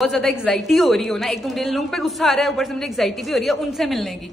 बहुत ज़्यादा एग्जाइटी हो रही हो ना एक तो मुझे लोगों पे गुस्सा आ रहा है, ऊपर से मुझे एग्जाइटी भी हो रही है, उनसे मिलने की।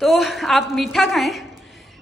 तो आप मीठा खाएँ।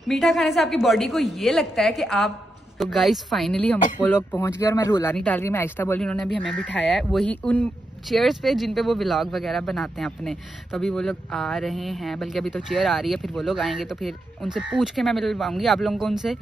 मीठा खाने से आपकी बॉडी को ये लगता है कि आप तो गाइस फाइनली हम वो लोग पहुँच गए और मैं रोला नहीं डाल रही, मैं आहिस्ता बोली उन्होंने भी हमें बिठाया है, वही उन चेयर्स पे जिन पे वो व्लॉग वगैरह बनाते हैं अपने। तो अभी वो लोग आ रहे हैं, बल्कि अभी तो चेयर आ रही है, फिर वो लोग आएँगे तो फिर उनसे पूछ के मैं मिलवाऊँगी आप लोगों को उनसे।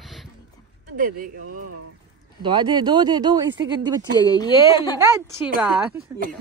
दे दे दे दो दे दो इससे गंदी बच्ची है गई। ये भी ना अच्छी बात। भी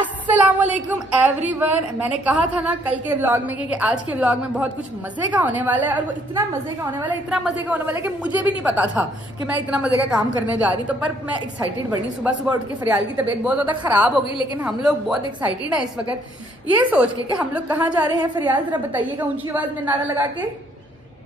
असलम एवरीवन। मैंने कहा था ना कल के व्लॉग में कि, आज के व्लॉग में बहुत कुछ मज़े का होने वाला है और वो इतना मज़े का होने वाला है इतना मज़े का होने वाला है कि मुझे भी नहीं पता था कि मैं इतना मज़े का काम करने जा रही तो पर मैं एक्साइटेड बनी। सुबह सुबह उठ के फरियाल की तबीयत बहुत ज़्यादा खराब हो गई लेकिन हम लोग बहुत एक्साइटेड है इस वक्त। ये सोच के कि हम लोग कहाँ जा रहे हैं? फरियाल जरा बताइएगा ऊँची आवाज़ में नारा लगा के।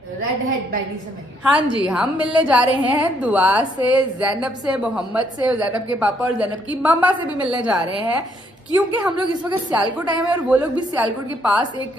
रेड हेड हाँ जी, हम मिलने जा रहे हैं दुआ से जैनब से मोहम्मद से जैनब के पापा और जैनब की मम्मा से भी मिलने जा रहे हैं। क्योंकि हम लोग इस वक्त सियालकोट आए हैं और वो लोग भी सियालकोट के पास एक,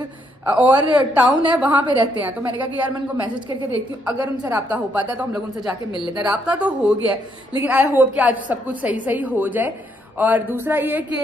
और टाउन है, वहाँ पे रहते हैं। तो मैंने कहा कि यार, मैं उनको मैसेज करके देखती हूँ। अगर उनसे रबता हो पाता है तो हम लोग उनसे जाके मिल लेते हैं। रबता तो हो गया लेकिन आई होप कि आज सब कुछ सही सही हो जाए। और दूसरा ये कि,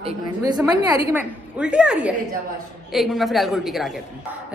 एक मिनट, मुझे समझ नहीं आ रही कि मैं उल्टी आ रही है? एक मिनट, में फ़िलहाल उल्टी करा के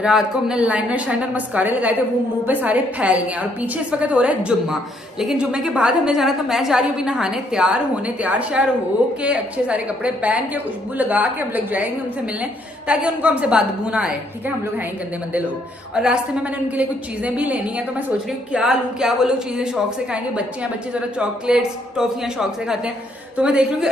रात को हमने लाइनर शाइनर मस्कारे लगाए थे, वो मुँह पे सारे फैल गए और पीछे इस वक्त हो रहा है जुम्मा। लेकिन जुम्मे के बाद हमने जाना तो मैं जा रही हूँ भी नहाने तैयार, होने तैयार, श्यार हो के अच्छे सारे कपड़े पहन के, खुशबू लगा के हम लोग जाएँगे उनसे मिलने, ताकि उनको हमसे बदबू ना आए। ठीक है? हम लोग हैं गंदे मंदे लोग। और रास्ते में मैंने उनके लिए कुछ चीज़ें भी लेनी है तो मैं सोच रही हूँ क्या लूँ, क्या वो लोग चीज़ें शौक से खाएँगे? बच्चे हैं, बच्चे जरा चॉकलेट्स, टॉफियाँ शौक से खाते हैं। तो मैं देख लूँगी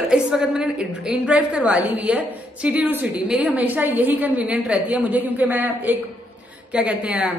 इस वक्त मैंने इन ड्राइव करवा ली हुई है। सिटी सिटी मेरी हमेशा यही कन्वीनियंट रहती है मुझे, क्योंकि मैं एक, क्या कहते हैं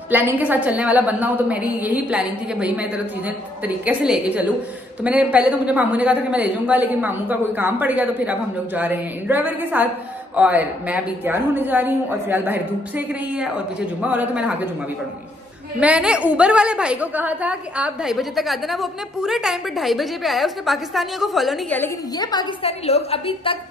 प्लानिंग के साथ चलने वाला बंदा हूँ तो मेरी यही प्लानिंग थी कि भाई मैं तरह चीज़ें तरीके से लेके चलूँ। तो मैंने पहले तो मुझे मामू ने कहा था कि मैं ले जाऊँगा, लेकिन मामू का कोई काम पड़ गया तो फिर अब हम लोग जा रहे हैं इन ड्राइवर के साथ। और मैं अभी तैयार होने जा रही हूँ, और फ़िलहाल बाहर धूप सेक रही है, और पीछे जुम्मा हो रहा है तो मैं नहा के जुम्मा भी पढ़ूँगी। मैंने उबर वाले भाई को कहा था कि आप ढाई बजे तक आ देना वो अपने पूरे टाइम पे ढाई बजे पे आया। उसने पाकिस्तानियों को फॉलो नहीं किया। लेकिन ये पाकिस्तानी लोग अभी तक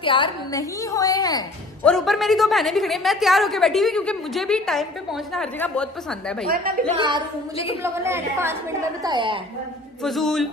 तैयार नहीं हुए हैं। और ऊपर मेरी दो बहनें भी खड़ी हैं। मैं तैयार होकर बैठी हुई क्योंकि मुझे भी टाइम पे पहुँचना हर जगह बहुत पसंद है भाई। मैं बीमार हूँ। मुझे तुम लोगों ने पाँच मिनट में बताया है। फजूल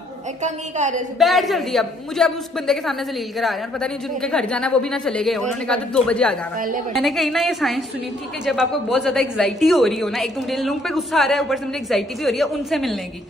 बैठ जल्दी अब। मुझे अब उस बंदे के सामने से लील कर आ रहे हैं पता नहीं जिनके घर जाना है वो भी ना चले गए उन्होंने कहा था दो बजे आ जाना। मैंने कही ना ये साइंस सुनी थी कि जब आपको बहुत ज़्यादा एग्जाइटी हो रही हो ना एक तो मुझे लोगों पे गुस्सा आ रहा है ऊपर से मुझे एग्जाइटी भी हो रही है उनसे मिलने की।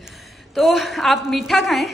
तो आप मीठा खाएँ।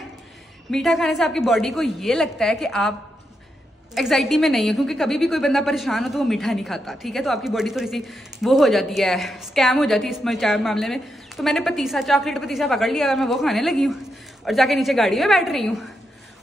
मीठा खाने से आपकी बॉडी को ये लगता है कि आप एग्जाइटी में नहीं है क्योंकि कभी भी कोई बंदा परेशान हो तो वो मीठा नहीं खाता ठीक है? तो आपकी बॉडी थोड़ी सी वो हो जाती है स्कैम हो जाती है इस मामले में। तो मैंने पतीसा चॉकलेट पतीसा पकड़ लिया मैं वो खाने लगी हूँ और जाके नीचे गाड़ी में बैठ रही हूँ।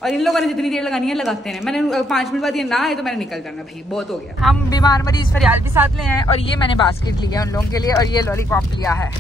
और इन लोगों ने जितनी देर लगानी है लगाते हैं मैंने पाँच मिनट बाद ये ना आए तो मैंने निकल जाना भाई बहुत हो गया। हम बीमार मरीज़ फरियाल भी साथ ले आए और ये मैंने बास्केट लिया है उन लोगों के लिए और ये लॉलीपॉप लिया है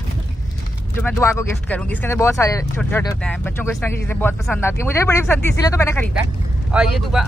जो मैं दुआ को गिफ्ट करूँगी। इसके अंदर बहुत सारे छोटे छोटे होते हैं बच्चों को इस तरह की चीज़ें बहुत पसंद आती है। मुझे भी बड़ी पसंद थी इसीलिए तो मैंने खरीदा है। और ये दुआ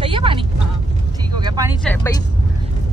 सही है पानी? हाँ ठीक हो गया पानी भाई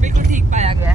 बिल्कुल ठीक पाया गया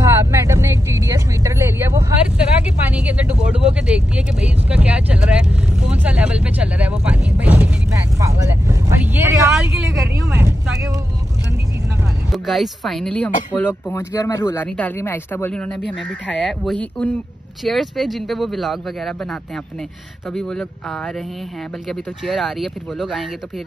हाँ। मैडम ने एक टीडीएस मीटर ले लिया। वो हर तरह के पानी के अंदर डुबो डुबो के देखती है कि भाई उसका क्या चल रहा है कौन सा लेवल पे चल रहा है वो पानी। भाई ये मेरी बहन पागल है। और ये रियाल के लिए कर रही हूँ मैं ताकि वो, वो गंदी चीज़ ना खा ले। तो गाइस फाइनली हम वो लोग पहुँच गए और मैं रोला नहीं डाल रही मैं आहिस्ता बोल उन्होंने भी हमें बिठाया है। वही उन चेयर्स पे जिन पे वो व्लॉग वगैरह बनाते हैं अपने। तो अभी वो लोग आ रहे हैं, बल्कि अभी तो चेयर आ रही है, फिर वो लोग आएँगे तो फिर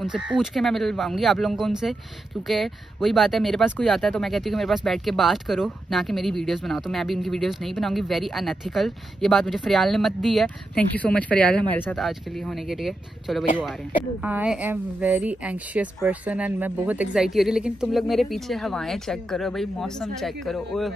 उनसे पूछ के मैं मिलवाऊँगी आप लोगों को उनसे, क्योंकि वही बात है, मेरे पास कोई आता है तो मैं कहती हूँ कि मेरे पास बैठ के बात करो, ना कि मेरी वीडियोज़ बनाओ। तो मैं अभी उनकी वीडियोज़ नहीं बनाऊँगी वेरी अनएथिकल ये बात मुझे फरियाल ने मत दी है। Thank you so much Fariyal हमारे साथ आज के लिए होने के लिए। चलो भाई वो आ रहे हैं। I am very anxious person and मैं बहुत एक्साइटी हो रही लेकिन तुम लोग मेरे पीछे हवाएँ चेक करो, भाई मौसम चेक करो। ओए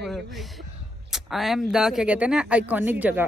आई एम द क्या कहते हैं ना आइकॉनिक जगह।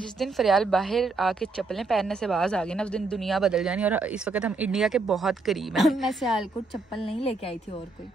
जिस दिन फरियाल बाहर आके चप्पलें पहनने से बाज आ गई ना उस दिन दुनिया बदल जानी और इस वक्त हम इंडिया के बहुत करीब हैं। मैं सियालकोट चप्पल नहीं लेके आई थी और कोई।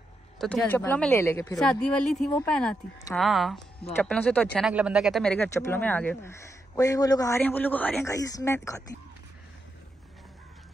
तो तुम चप्पलों में ले लेके फिर शादी वाली थी वो पहना थी हाँ चप्पलों से तो अच्छा ना अगला बंदा कहता है मेरे घर चप्पलों में आ गए। वही वो लोग आ रहे हैं वो लोग आ रहे हैं गाइस मैं दिखाती हूँ।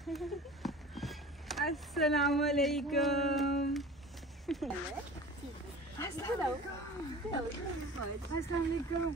अस्सलाम वालेकुम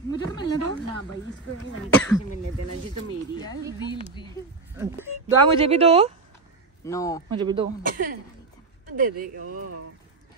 मुझे तो मिलने दो ना भाई इसको नहीं मिलने देना जी तो मेरी है रील रील दुआ मुझे भी दो। नो मुझे भी दो। दे दे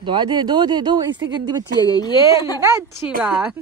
दुआ दे दो दे दो इससे गंदी बच्ची है गई। ये भी ना अच्छी बात।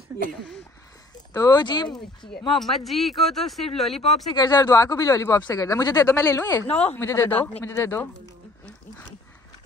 तो जी मोहम्मद जी को तो सिर्फ़ लॉलीपॉप से कर और दुआ को भी लॉलीपॉप से कर मुझे दे दो मैं ले लूँ ये? नो मुझे दे दो मुझे दे दो।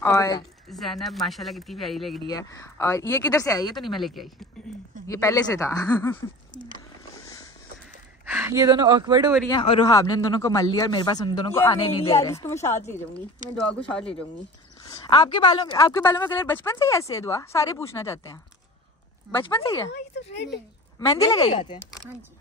और जैनब माशाल्लाह कितनी प्यारी लग रही है। और ये किधर से आई है? तो नहीं मैं लेके आई। ये पहले से था। ये दोनों ऑकवर्ड हो रही हैं और रुहाब ने इन दोनों को मल लिया और मेरे पास उन दोनों को आने नहीं दे रहे। इसको मैं साथ ले जाऊँगी। मैं दुआ को साथ ले जाऊँगी। आपके बालों आपके बालों का कलर बचपन से ही ऐसे है दुआ। सारे पूछना चाहते हैं। बचपन से ही है? मेहंदी लगाई? लगाते हैं।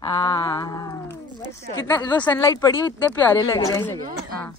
हाँ कितना वो सनलाइट पड़ी इतने प्यारे लग रहे हैं। हाँ।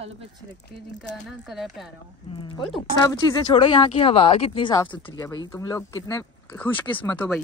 बालों पे अच्छी लगती है जिनका ना कलर प्यारा हो। बोल तू सब चीज़ें छोड़ो यहाँ की हवा कितनी साफ़ सुथरी है भाई। तुम लोग कितने खुशकिस्मत हो भाई।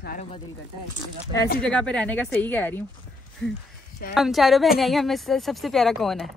सारा बदल करता है ऐसी जगह पे रहने का सही कह रही हूँ। हम चारों बहनें आई हमें सबसे प्यारा कौन है?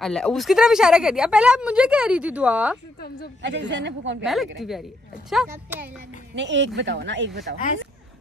अल्लाह उसकी तरफ़ इशारा कर दिया। पहले आप मुझे कह रही थी दुआ। अच्छा जैनब कौन मैं लगती प्यारी अच्छा। नहीं एक बताओ ना एक बताओ।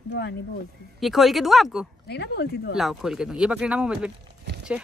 दुआ नहीं बोलती। ये खोल के दूँ आपको? नहीं ना बोलती दुआ। लाओ खोल के दूँ। ये पकड़ना मोहम्मद बेटे।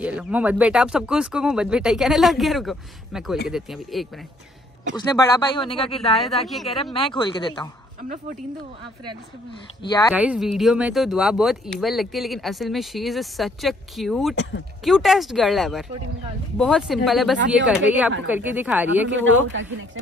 ये लो मोहम्मद बेटा आप सबको उसको मोहम्मद बेटा ही कहने लग गया रुको। मैं खोल के देती हूँ अभी एक मिनट। उसने बड़ा भाई होने का किरदार अदा किया कह रहा है मैं खोल के देता हूँ। हमने 14 दो आप फ्रेंड्स के बोलो। यार गाइस वीडियो में तो दुआ बहुत इवल लगती है लेकिन असल में she is such a cute cutest girl ever 14 निकाल दो। बहुत सिंपल है बस ये कर रही है आपको करके दिखा रही है कि वो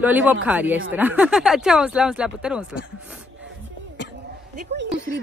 लॉलीपॉप खा रही है इस तरह। अच्छा हौसला हौसला पुत्र हौसला।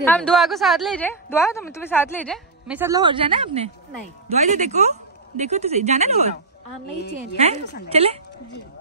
हम दुआ को साथ ले जाए? दुआ तुम तुम्हें साथ ले जाए? मेरे साथ लाहौर जाना है आपने? नहीं। दुआ दे देखो। देखो तो सही जाना है लाहौर? हमने हैं चले।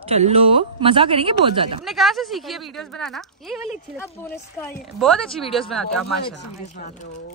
चलो। मज़ा करेंगे बहुत ज़्यादा। आपने कहाँ से सीखी है वीडियोस बनाना? ये वाली अच्छी लगती बोनस का ये। बहुत अच्छी वीडियोस बनाते हो आप माशाल्लाह।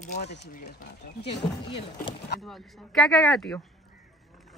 बहुत अच्छी वीडियोस बनाते हो। क्या क्या खाती हो?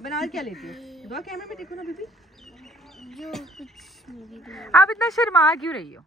बना क्या लेती हो? दुआ कैमरे में देखो ना बीबी। आप इतना शर्मा क्यों रही हो?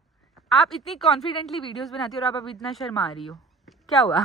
आप इतनी कॉन्फिडेंटली वीडियोस बनाती हो और आप अभी इतना शर्मा रही हो। क्या हुआ?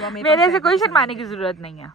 मेरे मेरे से कोई शर्माने की ज़रूरत नहीं है।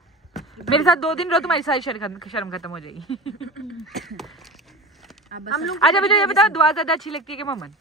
मेरे साथ दो दिन रहो तुम्हारी सारी शर्म शर्म खत्म हो जाएगी। अच्छा मुझे ये बताओ दुआ ज़्यादा अच्छी लगती है कि मोहम्मद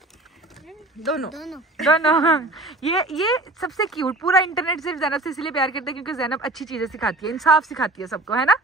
दोनों। दोनों। ये ये सबसे क्यूट पूरा इंटरनेट सिर्फ़ जैनब से इसलिए प्यार करता है क्योंकि जैनब अच्छी चीज़ें सिखाती है इंसाफ सिखाती है सबको है ना?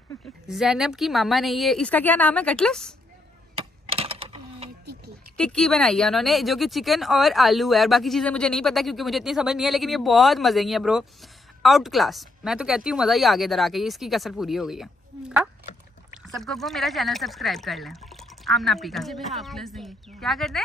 जैनब की मामा ने ये इसका क्या नाम है? कटलेस टिक्की बनाई है उन्होंने जो कि चिकन और आलू है। और बाकी चीज़ें मुझे नहीं पता क्योंकि मुझे इतनी समझ नहीं है लेकिन ये बहुत मज़े की है ब्रो आउट क्लास मैं तो कहती हूँ मज़ा ही आगे इधर आके। इसकी कसर पूरी हो गई है। हाँ? सबको वो मेरा चैनल सब्सक्राइब कर लें। आमना पी का। क्या कर दें?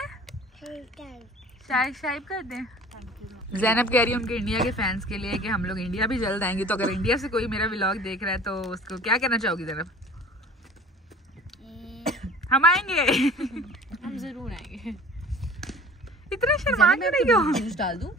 शायद शायद कर दें? जैनब कह रही है उनके इंडिया के फैंस के लिए कि हम लोग इंडिया भी जल्द आएँगे। तो अगर इंडिया से कोई मेरा व्लॉग देख रहा है तो उसको क्या कहना चाहोगी जैनब हम आएँगे। हम ज़रूर आएँगे। इतना शर्मा क्यों रही हो? जूस डाल दूँ?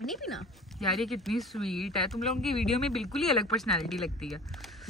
नहीं पीना? यार ये कितनी स्वीट है। तुम लोगों की वीडियो में बिल्कुल ही अलग पर्सनालिटी लगती है।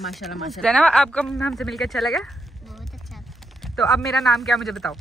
माशाल्लाह माशाल्लाह। जैनब आपको हमसे मिलकर अच्छा लगा? बहुत अच्छा तो अब मेरा नाम क्या मुझे बताओ?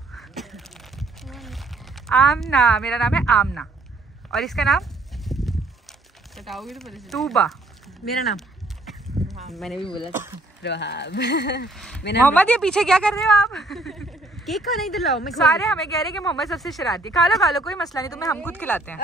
आमना। मेरा नाम है आमना। और इसका नाम? बताओगे तो तूबा। मेरा नाम? मैंने भी बोला था। रोहाब मोहम्मद ये पीछे क्या कर रहे हो आप? केक खाना इधर लाओ मैं सारे हमें कह रहे हैं कि मोहम्मद सबसे शरारती। खा लो खा लो कोई मसला नहीं तुम्हें हम खुद खिलाते हैं।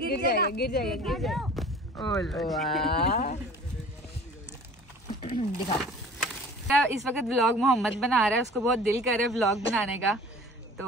गिर जाएगा गिर जाएगा गिर जाएगा ओ लो। वाह। दिखा। इस वक्त व्लॉग मोहम्मद बना रहा है उसको बहुत दिल कर रहा है व्लॉग बनाने का। तो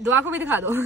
दुआ को भी दिखा दो।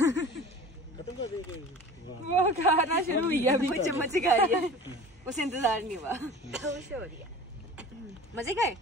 वो खाना शुरू हुई है अभी। चम्मच खा रही है। उसे इंतज़ार नहीं हुआ। खुश हो रही है। मज़े का है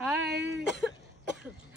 हाय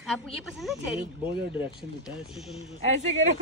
आपको ये पसंद है चेरी? बहुत ज़्यादा डायरेक्शन देता है ऐसे करो ऐसे करो।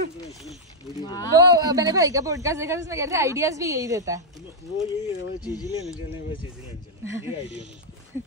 वो मैंने भाई का पॉडकास्ट देखा था, उसमें कहते हैं आइडियाज़ भी यही देता है। वो यही है वो चीज़ ही लेने चले वो चीज़ ही लेने चले ये आइडिया है।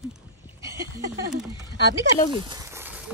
आप नहीं खा लोगी?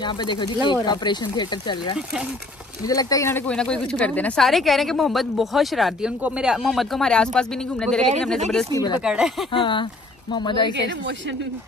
यहाँ पे देखो जी ऑपरेशन थिएटर चल रहा है। मुझे लगता है इन्होंने कोई ना कोई कुछ कर देना। सारे कह रहे हैं कि मोहम्मद बहुत शरारती है उनको मेरे मोहम्मद को हमारे आसपास भी नहीं घूमने दे रहे लेकिन हमने ज़बरदस्ती बोला। हाँ रहा है। हाँ मोहम्मद ऐसे मोशन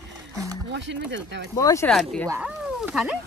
मोशन में चलता है बहुत शरारती है। वाओ खाना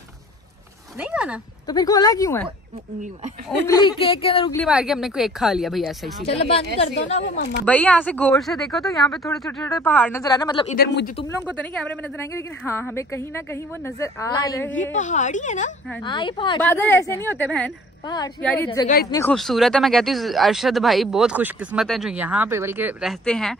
नहीं खाना? तो फिर खोला क्यों है? उंगली उंगली केक के अंदर उंगली मार के हमने केक खा लिया भैया ऐसा ही चलो बंद कर दो ना वो मामा। भाई यहाँ से गौर से देखो तो यहाँ पे थोड़े छोटे छोटे पहाड़ नज़र आ रहे मतलब इधर मुझे तुम लोगों को तो नहीं कैमरे में नज़र आएँगे लेकिन हाँ हमें कहीं ना कहीं वो नज़र आ रहे ये हैं। पहाड़ी है ना? हाँ हाँ ये पहाड़ बादल ऐसे नहीं होते बहन। पहाड़ यार ये जगह इतनी खूबसूरत है मैं कहती हूँ अरशद भाई बहुत खुशकिस्मत है जो यहाँ पे बल्कि रहते हैं।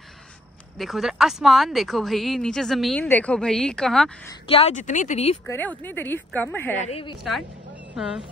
देखो उधर आसमान देखो भाई नीचे ज़मीन देखो भाई कहाँ क्या जितनी तारीफ़ करें उतनी तारीफ़ कम है। स्टार्ट हाँ।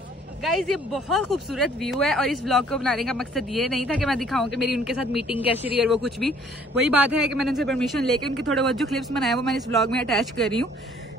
गाइज़ ये बहुत खूबसूरत व्यू है और इस ब्लॉग को बनाने का मकसद ये नहीं था कि मैं दिखाऊँ कि मेरी उनके साथ मीटिंग कैसी रही और वो कुछ भी। वही बात है कि मैंने उनसे परमिशन लेके उनके थोड़े बहुत जो क्लिप्स बनाए वो मैंने इस ब्लॉग में अटैच कर रही हूँ।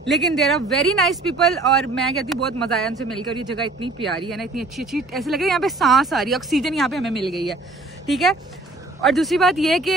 लेकिन there are very nice people और मैं कहती हूँ बहुत मज़ा आया उनसे मिलकर। ये जगह इतनी प्यारी है ना इतनी अच्छी अच्छी ऐसे लग रहा है यहाँ पे सांस आ रही है ऑक्सीजन यहाँ पे हमें मिल गई है। ठीक है? और दूसरी बात ये कि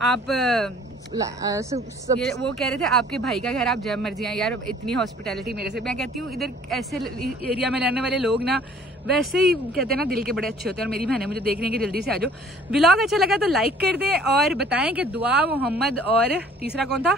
आप ला- अ, सब ये वो कह रहे थे आपके भाई का घर आप जब मर्ज़ी हैं यार इतनी हॉस्पिटैलिटी मेरे से। मैं कहती हूँ इधर ऐसे एरिया में रहने वाले लोग ना वैसे ही कहते हैं ना दिल के बड़े अच्छे होते हैं। और मेरी बहन बहनें मुझे देख रही हैं कि जल्दी से आ जाओ। ब्लॉग अच्छा लगा तो लाइक कर दें और बताएँ कि दुआ मोहम्मद और तीसरा कौन था?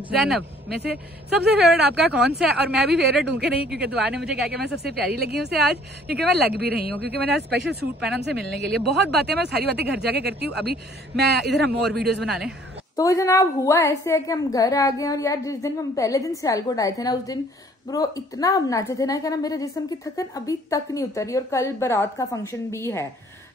जैनब। में से सबसे फेवरेट आपका कौन सा है? और मैं भी फेवरेट हूँ कि नहीं क्योंकि दुआ ने मुझे कहा कि मैं सबसे प्यारी लगी हूँ उसे आज क्योंकि मैं लग भी रही हूँ क्योंकि मैंने आज स्पेशल सूट पहना उनसे मिलने के लिए। बहुत बातें मैं सारी बातें घर जाके करती हूँ। अभी मैं इधर हम और वीडियोस बनाने तो जनाब हुआ ऐसे है कि हम घर आ गए और यार जिस दिन हम, पहले दिन सियालकोट आए थे ना, उस दिन ब्रो इतना हम नाचे थे ना कि ना मेरे जिसम की थकन अभी तक नहीं उतरी और कल बारात का फ़ंक्शन भी है।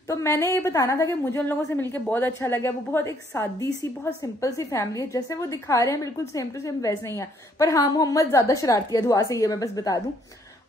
तो मैंने ये बताना था कि मुझे उन लोगों से मिलके बहुत अच्छा लगा। वो बहुत एक सादी सी, बहुत सिंपल सी फैमिली है। जैसे वो दिखा रहे हैं, बिल्कुल सेम टू सेम वैसे ही है। पर हाँ मोहम्मद ज़्यादा शरारती है, दुआ से ये मैं बस बता दूँ।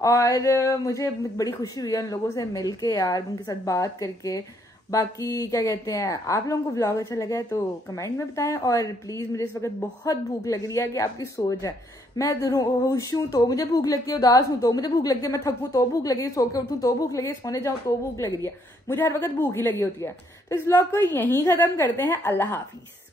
और मुझे बड़ी खुशी हुई है उन लोगों से मिल के यार, उनके साथ बात करके। बाकी क्या कहते हैं, आप लोगों को ब्लॉग अच्छा लगा है तो कमेंट में बताएँ और प्लीज़ मुझे इस वक्त बहुत भूख लग रही है कि आपकी सोच है। मैं खुश हूँ तो मुझे भूख लगती है, उदास हूँ तो मुझे भूख लगती है, मैं थकूँ तो भूख लगी सो के उठूँ तो भूख लगी सोने जाऊँ तो भूख लग रही है। मुझे हर वक्त भूख ही लगी होती है। तो इस ब्लॉग को यहीं खत्म करते हैं, अल्लाह हाफिज।